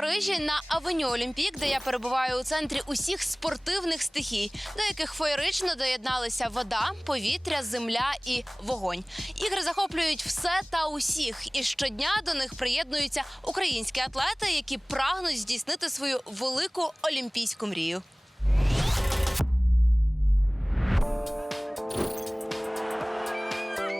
Парижі на Авеню Олімпік, де я перебуваю у центрі усіх спортивних стихій, до яких феєрично доєдналися вода, повітря, земля і вогонь. Ігри захоплюють все та усіх, і щодня до них приєднуються українські атлети, які прагнуть здійснити свою велику олімпійську мрію.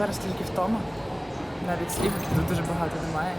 Зараз тільки втома. Навіть слів тут дуже багато немає.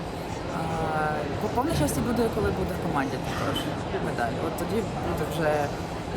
А, повне щастя буде, коли буде в команді також медаль. От тоді буде вже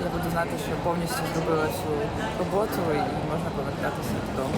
я буду знати, що повністю зробила всю роботу і можна повертатися додому.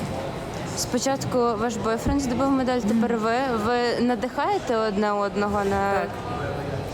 Спочатку ваш бойфренд здобув медаль, тепер ви. Ви надихаєте одне одного на Так.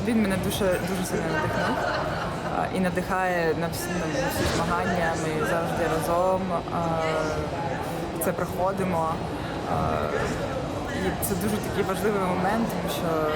Він мене дуже дуже сильно надихнув і надихає на всі, на всі змагання. Ми завжди разом а, це проходимо. І це дуже такий важливий момент, тому що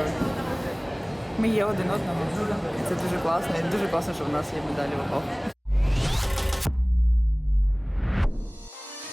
ми є один одного. Це дуже класно. І дуже класно, що в нас є медалі в обох.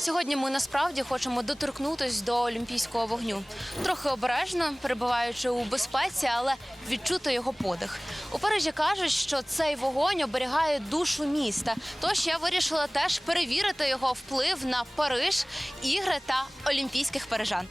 Сьогодні ми насправді хочемо доторкнутися до олімпійського вогню. Трохи обережно, перебуваючи у безпеці, але відчути його подих. У Парижі кажуть, що цей вогонь оберігає душу міста. Тож я вирішила теж перевірити його вплив на Париж, ігри та олімпійських парижан.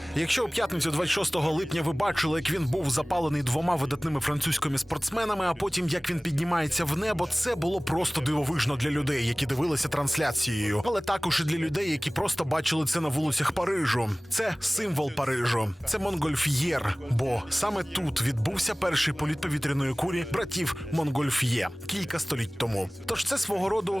Якщо у п'ятницю 26 липня ви бачили, як він був запалений двома видатними французькими спортсменами, а потім як він піднімається в небо, це було просто дивовижно для людей, які дивилися трансляцією, але також і для людей, які просто бачили це на вулицях Парижу. Це символ Парижу. Це Монгольф'єр. Бо саме тут відбувся перший політ повітряної курі братів Монгольф'є кілька століть тому. Тож це свого роду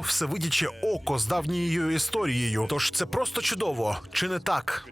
всевидяче око з давньою історією. Тож це просто чудово, чи не так?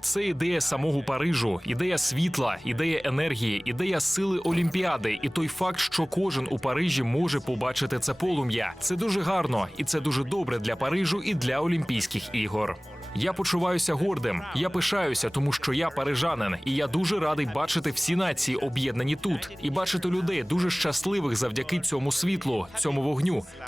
Це ідея самого Парижу, ідея світла, ідея енергії, ідея сили Олімпіади, і той факт, що кожен у Парижі може побачити це полум'я. Це дуже гарно, і це дуже добре для Парижу і для Олімпійських ігор. Я почуваюся гордим. Я пишаюся, тому що я парижанин, і я дуже радий бачити всі нації об'єднані тут і бачити людей дуже щасливих завдяки цьому світлу, цьому вогню,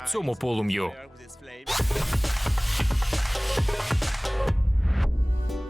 цьому полум'ю.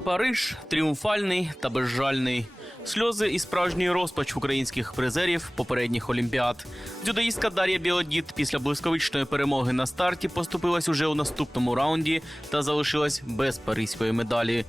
Париж тріумфальний та безжальний. Сльози і справжній розпач українських призерів попередніх олімпіад. Дзюдоїстка Дар'я Білодід після блискавичної перемоги на старті поступилась уже у наступному раунді та залишилась без паризької медалі.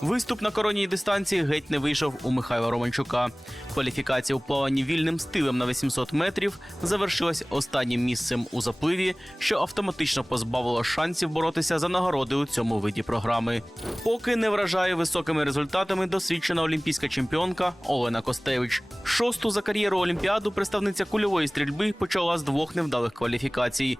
Виступ на коронній дистанції геть не вийшов у Михайла Романчука. Кваліфікація у плаванні вільним стилем на 800 метрів завершилась останнім місцем у запливі, що автоматично позбавило шансів боротися за нагороди у цьому виді програми. Поки не вражає високими результатами досвідчена олімпійська чемпіонка Олена Костевич. Шосту за кар'єру олімпіаду представниця кульової стрільби почала з двох невдалих кваліфікацій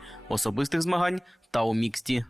особистих змагань та у міксті.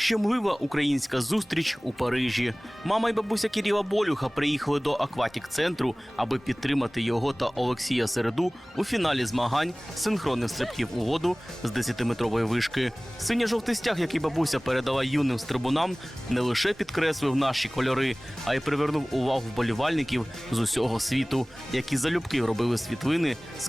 Щемлива українська зустріч у Парижі. Мама і бабуся Кіріла Болюха приїхали до акватік-центру, аби підтримати його та Олексія Середу у фіналі змагань синхронних стрибків у воду з 10-метрової вишки. Синьо-жовтий стяг, який бабуся передала юним стрибунам, не лише підкреслив наші кольори, а й привернув увагу вболівальників з усього світу, які залюбки робили світлини з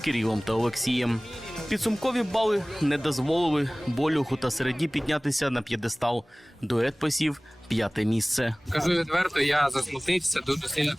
Кирилом та Олексієм. Підсумкові бали не дозволили болюху та середі піднятися на п'єдестал. Дует посів п'яте місце. Кажу відверто, я засмутився дуже сильно,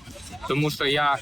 тому що я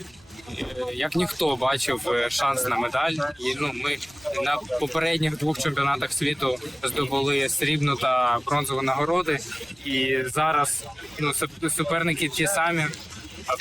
е, як ніхто бачив е, шанс на медаль. І ну ми на попередніх двох чемпіонатах світу здобули срібну та бронзову нагороди. І зараз ну суперники ті самі.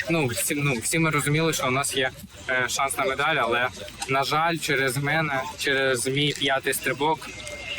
Ну всі, ну всі ми розуміли, що у нас є е, шанс на медаль, але на жаль, через мене, через мій п'ятий стрибок,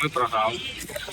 ми програли.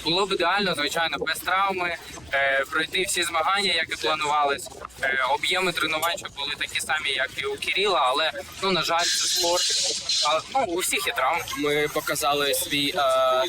Було б ідеально, звичайно, без травми, е, пройти всі змагання, як і планувались. Е, об'єми тренувань були такі самі, як і у Кіріла, але ну на жаль, це спорт. А, ну, у всіх є травми. Ми показали свій е,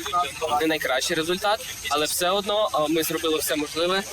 не найкращий результат, але все одно е, ми зробили все можливе,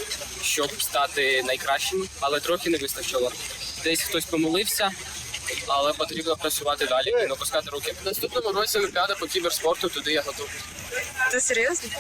щоб стати найкращими, але трохи не вистачило. Десь хтось помилився, але потрібно працювати далі і не опускати руки. В наступному році Олімпіада по кіберспорту, туди я готовий. Це серйозно?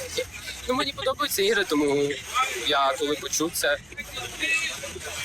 Ну мені подобаються ігри, тому я коли почув це,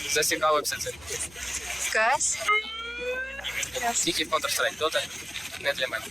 зацікавився цим. Кас? Тільки Counter-Strike, Dota не для мене.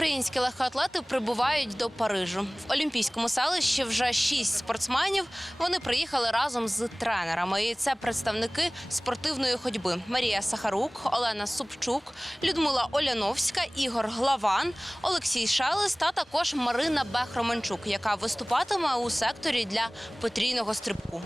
Українські легкоатлети прибувають до Парижу. В Олімпійському селищі вже шість спортсменів. Вони приїхали разом з тренерами. І це представники спортивної ходьби: Марія Сахарук, Олена Супчук, Людмила Оляновська, Ігор Главан, Олексій Шелест та також Марина Бехроменчук, яка виступатиме у секторі для потрійного стрибку.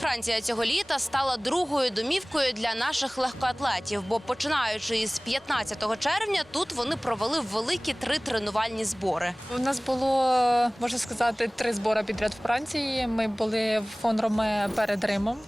Франція цього літа стала другою домівкою для наших легкоатлетів, бо починаючи із 15 червня тут вони провели великі три тренувальні збори. У нас було можна сказати три збори підряд в Франції. Ми були в фон Роме перед Римом,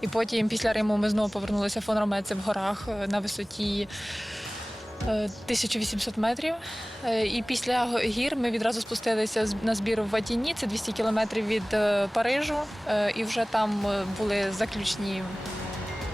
і потім після Риму ми знову повернулися в фон Роме. Це в горах е, на висоті. Е, 1800 метрів. Е, І після гір ми відразу спустилися на збір в Ватіні, це 200 кілометрів від е, Парижу, е, і вже там е, були заключні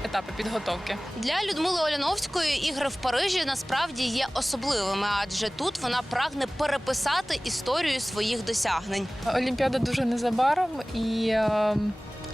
етапи підготовки. Для Людмили Оляновської ігри в Парижі насправді є особливими, адже тут вона прагне переписати історію своїх досягнень. Олімпіада дуже незабаром і.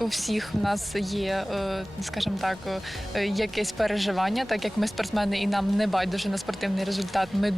У всіх в нас є, е, скажімо так, е, якесь переживання, так як ми спортсмени і нам не байдуже на спортивний результат. Ми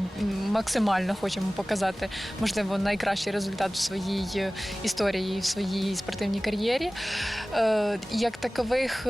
максимально хочемо показати, можливо, найкращий результат в своїй е, історії, в своїй спортивній кар'єрі. Як такових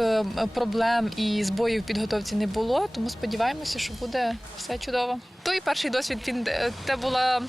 проблем і збоїв в підготовці не було, тому сподіваємося, що буде все чудово. Той перший досвід він це була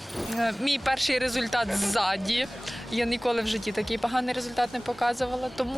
мій перший результат ззаді. Я ніколи в житті такий поганий результат не показувала. Тому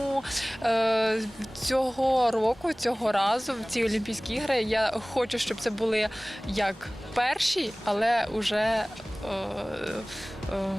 е, цього року, цього разу, в ці Олімпійські ігри, я хочу, щоб це були як перші, але вже е, е,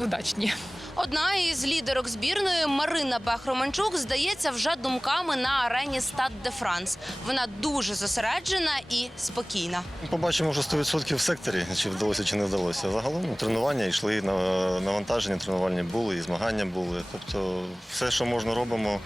удачні. Одна із лідерок збірної Марина Бахроманчук здається вже думками на арені Стад де Франс. Вона дуже зосереджена і спокійна. Побачимо вже 100% в секторі, чи вдалося, чи не вдалося. Загалом ну, тренування йшли, на- навантаження тренувальні були, і змагання були. Тобто все, що можна, робимо.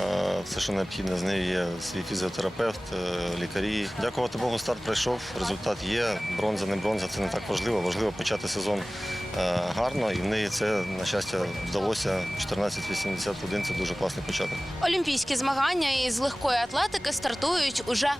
Е, Все, що необхідно, з нею є свій фізіотерапевт, е, лікарі. Дякувати Богу, старт пройшов. Результат є. Бронза, не бронза це не так важливо. Важливо почати сезон е, гарно, і в неї це, на щастя, вдалося. 14.81 це дуже класний початок. Олімпійські змагання із легкої атлетики стартують уже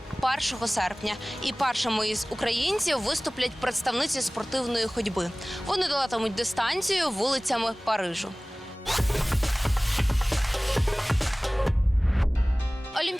1 серпня. І першими із українців виступлять представниці спортивної ходьби. Вони долатимуть дистанцію вулицями Парижу.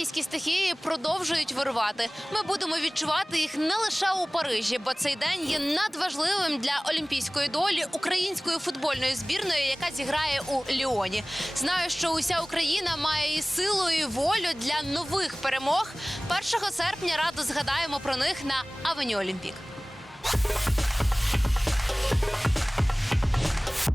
Олімпійські стихії продовжують вирувати. Ми будемо відчувати їх не лише у Парижі, бо цей день є надважливим для олімпійської долі української футбольної збірної, яка зіграє у Ліоні. Знаю, що уся Україна має і силу, і волю для нових перемог. 1 серпня радо згадаємо про них на Авені Олімпік.